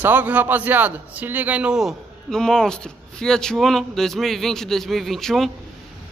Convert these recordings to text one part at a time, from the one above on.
Salve rapaziada, se liga aí no, no monstro. Fiat Uno 2020-2021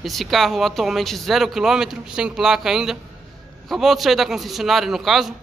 Esse carro atualmente 0 km, sem placa ainda. Acabou de sair da concessionária no caso.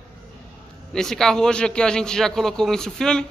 Nesse carro hoje aqui a gente já colocou o insufilme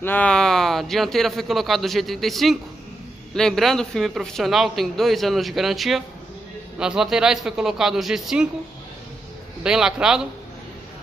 Na dianteira foi colocado o G35 Lembrando, filme profissional tem dois anos de garantia Nas laterais foi colocado o G5 Bem lacrado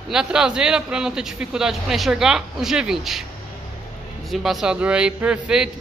e na traseira, para não ter dificuldade para enxergar, o G20 Desembaçador aí perfeito.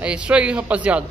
É isso aí, rapaziada.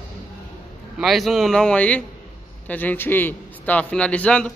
Mais um não aí. Que a gente está finalizando.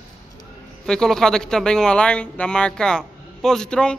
Foi colocado aqui também um alarme da marca Positron.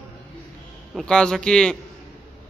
No caso aqui,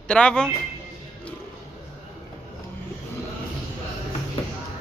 trava.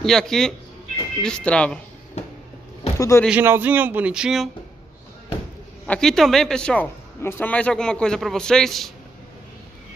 E aqui, destrava. Tudo originalzinho, bonitinho. Aqui também, pessoal, vou mostrar mais alguma coisa para vocês.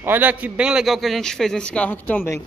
Olha que bem legal que a gente fez nesse carro aqui também.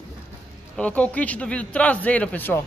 Colocou o kit do vidro traseiro, pessoal.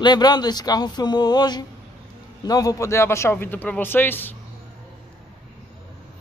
Lembrando, esse carro filmou hoje. Não vou poder abaixar o vidro para vocês.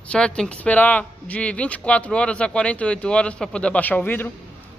Certo? Tem que esperar de 24 horas a 48 horas para poder abaixar o vidro.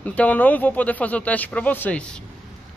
Então não vou poder fazer o teste para vocês.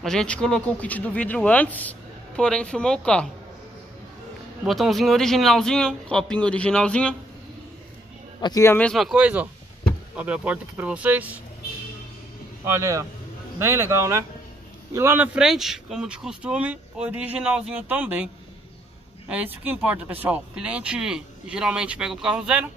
A gente colocou o kit do vidro antes, porém filmou o carro. Botãozinho originalzinho, copinho originalzinho. Aqui é a mesma coisa, ó. Abrir a porta aqui pra vocês. Olha, bem legal, né? E lá na frente, como de costume, originalzinho também. É isso que importa, pessoal. O cliente geralmente pega o carro zero,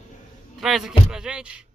traz aqui pra gente.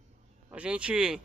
A gente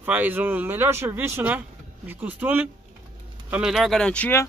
faz um melhor serviço, né? De costume, a melhor garantia.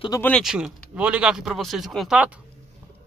Tudo bonitinho. Vou ligar aqui pra vocês o contato,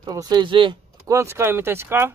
pra vocês verem quantos km tá esse carro.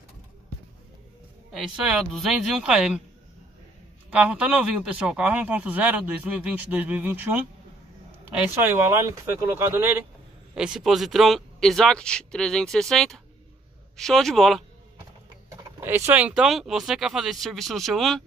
É isso aí, ó, 201 km. Carro tá novinho, pessoal. Carro 1.0, 2020-2021. É isso aí, o alarme que foi colocado nele. Esse Positron Exact 360. Show de bola. É isso aí, então. Você quer fazer esse serviço no seu Uno?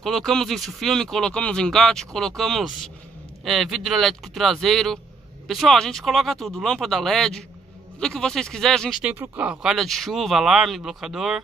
Colocamos isso filme, colocamos engate, colocamos é, vidro elétrico traseiro. Pessoal, a gente coloca tudo. Lâmpada LED. Tudo que vocês quiserem a gente tem pro carro. Calha de chuva, alarme, blocador.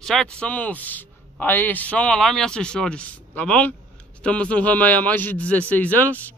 Certo? Somos Aí, som, alarme e acessórios, tá bom? Estamos no ramo aí há mais de 16 anos.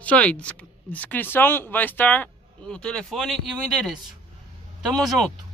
Isso aí, descrição vai estar no telefone e o endereço. Tamo junto.